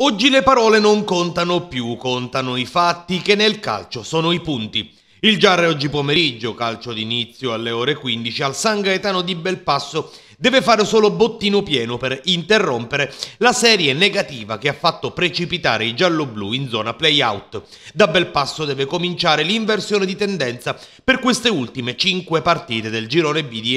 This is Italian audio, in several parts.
Oggi le parole non contano più, contano i fatti che nel calcio sono i punti. Il Giarre oggi pomeriggio, calcio d'inizio alle ore 15, al San Gaetano di Belpasso deve fare solo bottino pieno per interrompere la serie negativa che ha fatto precipitare i gialloblu in zona play-out. Da Belpasso deve cominciare l'inversione di tendenza per queste ultime 5 partite del girone B di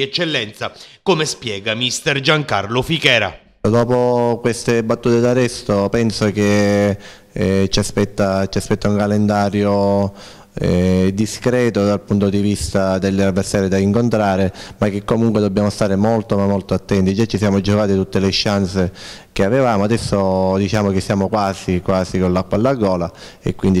eccellenza, come spiega mister Giancarlo Fichera. Dopo queste battute d'arresto penso che eh, ci, aspetta, ci, aspetta, un calendario eh, discreto dal punto di vista degli avversari da incontrare ma che comunque dobbiamo stare molto ma molto attenti. Già ci siamo giocati tutte le chance che avevamo adesso diciamo che siamo quasi, quasi con l'acqua alla gola e quindi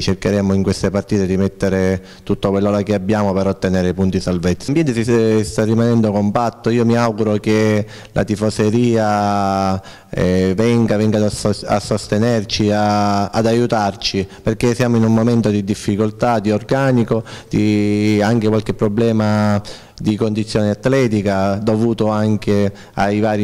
cercheremo in queste partite di mettere tutto quello che abbiamo per ottenere i punti salvezza. L'ambiente si sta rimanendo compatto io mi auguro che la tifoseria eh, venga, venga a, sostenerci, a, ad aiutarci perché siamo in un momento di difficoltà, di organico, di anche qualche problema di condizione atletica dovuto anche ai vari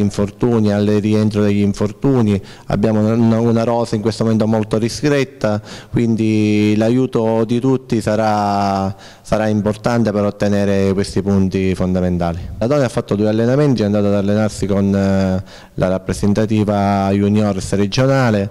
infortuni, al rientro degli infortuni, abbiamo una, rosa in questo momento molto ristretta, quindi l'aiuto di tutti sarà, sarà, importante per ottenere questi punti fondamentali. La Donna ha fatto due allenamenti, è andata ad allenarsi con eh, la rappresentativa juniors regionale,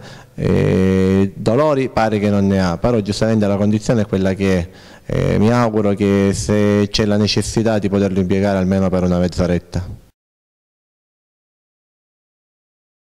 dolori pare che non ne ha, però giustamente la condizione è quella che è eh, mi auguro che se c'è la necessità di poterlo impiegare almeno per una mezz'oretta.